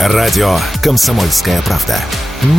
Радио «Комсомольская правда».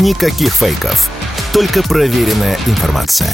Никаких фейков. Только проверенная информация.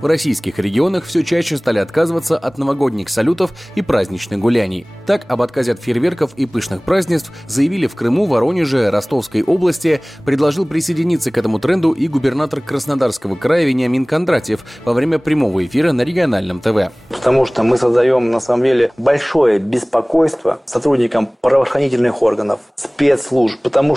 В российских регионах все чаще стали отказываться от новогодних салютов и праздничных гуляний. Так, об отказе от фейерверков и пышных празднеств заявили в Крыму, Воронеже, Ростовской области. Предложил присоединиться к этому тренду и губернатор Краснодарского края Вениамин Кондратьев во время прямого эфира на региональном ТВ. Потому что мы создаем, на самом деле, большое беспокойство сотрудникам правоохранительных органов, спецслужб. Потому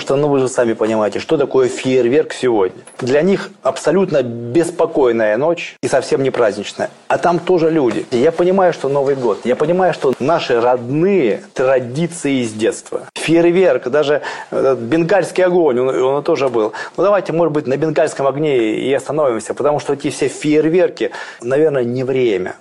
что, ну вы же сами понимаете, что такое фейерверк сегодня. Для них абсолютно беспокойная ночь и совсем не праздничная. А там тоже люди. Я понимаю, что Новый год. Я понимаю, что наши родные традиции из детства. Фейерверк, даже бенгальский огонь, он, он тоже был. Ну давайте, может быть, на бенгальском огне и остановимся, потому что эти все фейерверки, наверное, не время.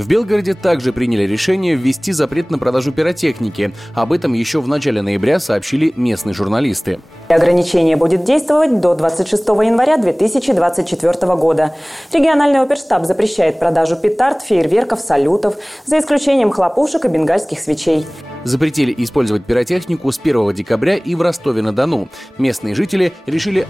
В Белгороде также приняли решение ввести запрет на продажу пиротехники. Об этом еще в начале ноября сообщили местные журналисты. Ограничение будет действовать до 26 января 2024 года. Региональный оперштаб запрещает продажу петард, фейерверков, салютов, за исключением хлопушек и бенгальских свечей. Запретили использовать пиротехнику с 1 декабря и в Ростове-на-Дону. Местные жители решили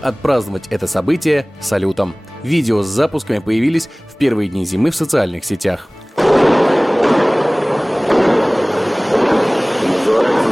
отпраздновать это событие салютом. Видео с запусками появились в первые дни зимы в социальных сетях.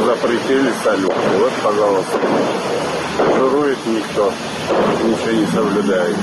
Запретили салют. Вот, пожалуйста. Жирует никто, ничего не соблюдает.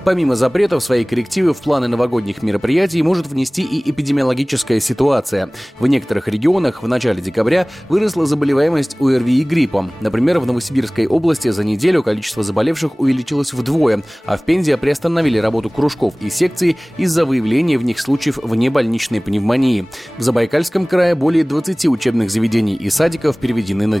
Помимо запретов, свои коррективы в планы новогодних мероприятий может внести и эпидемиологическая ситуация. В некоторых регионах в начале декабря выросла заболеваемость ОРВИ и гриппом. Например, в Новосибирской области за неделю количество заболевших увеличилось вдвое, а в Пензе приостановили работу кружков и секций из-за выявления в них случаев внебольничной пневмонии. В Забайкальском крае более 20 учебных заведений и садиков переведены на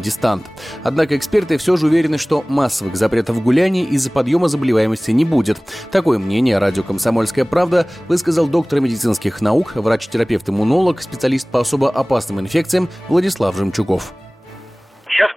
дистант. Однако эксперты все же уверены, что массовых запретов гуляний из-за подъема заболеваемости не будет. Такое мнение радио «Комсомольская правда» высказал доктор медицинских наук, врач-терапевт-иммунолог, специалист по особо опасным инфекциям Владислав Жемчугов.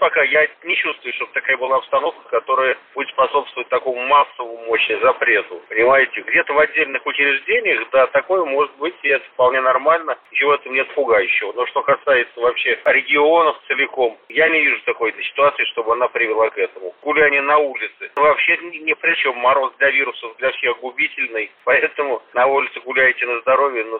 Пока я не чувствую, чтобы такая была обстановка, которая будет способствовать такому массовому мощи запрету. Понимаете, где-то в отдельных учреждениях, да, такое может быть, и это вполне нормально, ничего в этом нет пугающего. Но что касается вообще регионов целиком, я не вижу такой ситуации, чтобы она привела к этому. Гуляние на улице. Вообще ни при чем. Мороз для вирусов для всех губительный. Поэтому на улице гуляйте на здоровье, но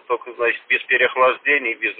только, значит, без переохлаждения, без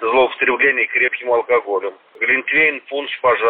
злоупотребления крепким алкоголем. Глинтвейн, пунш, пожалуйста.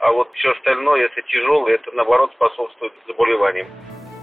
А вот все остальное, это тяжелое, это наоборот способствует заболеваниям.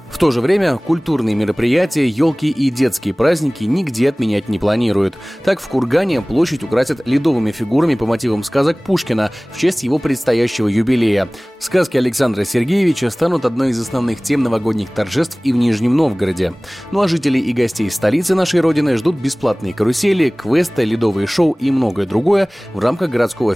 В то же время культурные мероприятия, елки и детские праздники нигде отменять не планируют. Так в Кургане площадь украсят ледовыми фигурами по мотивам сказок Пушкина в честь его предстоящего юбилея. Сказки Александра Сергеевича станут одной из основных тем новогодних торжеств и в Нижнем Новгороде. Ну а жителей и гостей столицы нашей родины ждут бесплатные карусели, квесты, ледовые шоу и многое другое в рамках городского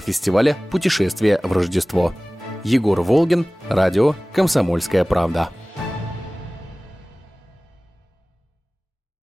фестиваля «Путешествие в Рождество». Егор Волгин, радио «Комсомольская правда».